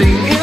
something